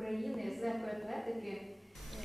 України з легкої атлетики.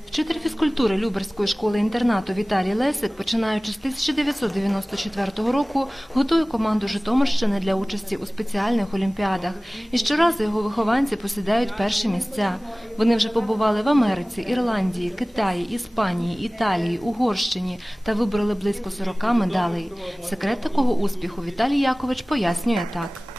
Вчитель фізкультури Люберської школи-інтернату Віталій Лесик, починаючи з 1994 року, готує команду Житомирщини для участі у спеціальних олімпіадах. І щоразу його вихованці посідають перші місця. Вони вже побували в Америці, Ірландії, Китаї, Іспанії, Італії, Угорщині та вибрали близько 40 медалей. Секрет такого успіху Віталій Якович пояснює так.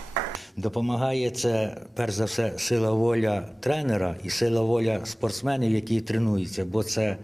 Допомагає це перш за все сила воля тренера і сила воля спортсменів, які тренуються, бо це,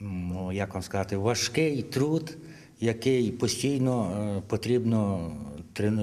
ну, як вам сказати, важкий труд, який постійно е, потрібно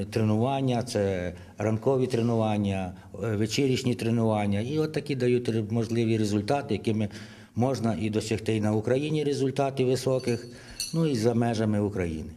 тренування, це ранкові тренування, е, вечірішні тренування. І от такі дають можливі результати, якими можна і досягти і на Україні результатів високих, ну і за межами України.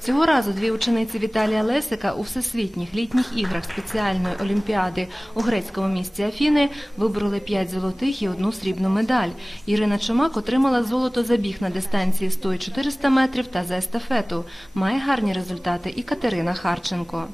Цього разу дві учениці Віталія Лесика у всесвітніх літніх іграх спеціальної олімпіади у грецькому місті Афіни вибороли п'ять золотих і одну срібну медаль. Ірина Чумак отримала золото забіг на дистанції 100 і 400 метрів та за естафету. Має гарні результати і Катерина Харченко.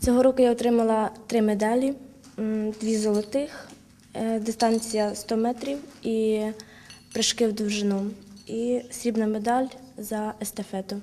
Цього року я отримала три медалі: дві золотих, е, дистанція 100 метрів і прыжки в довжину, і срібна медаль за естафету.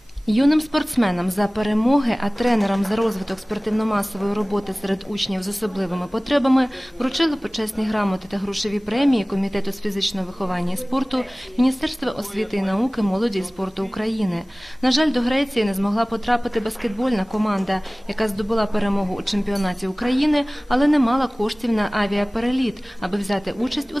Юним спортсменам за перемоги, а тренерам за розвиток спортивно-масової роботи серед учнів з особливими потребами вручили почесні грамоти та грошові премії Комітету з фізичного виховання і спорту Міністерства освіти і науки, молоді і спорту України. На жаль, до Греції не змогла потрапити баскетбольна команда, яка здобула перемогу у чемпіонаті України, але не мала коштів на авіапереліт, аби взяти участь у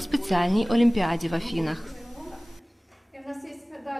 спеціальній олімпіаді в Афінах.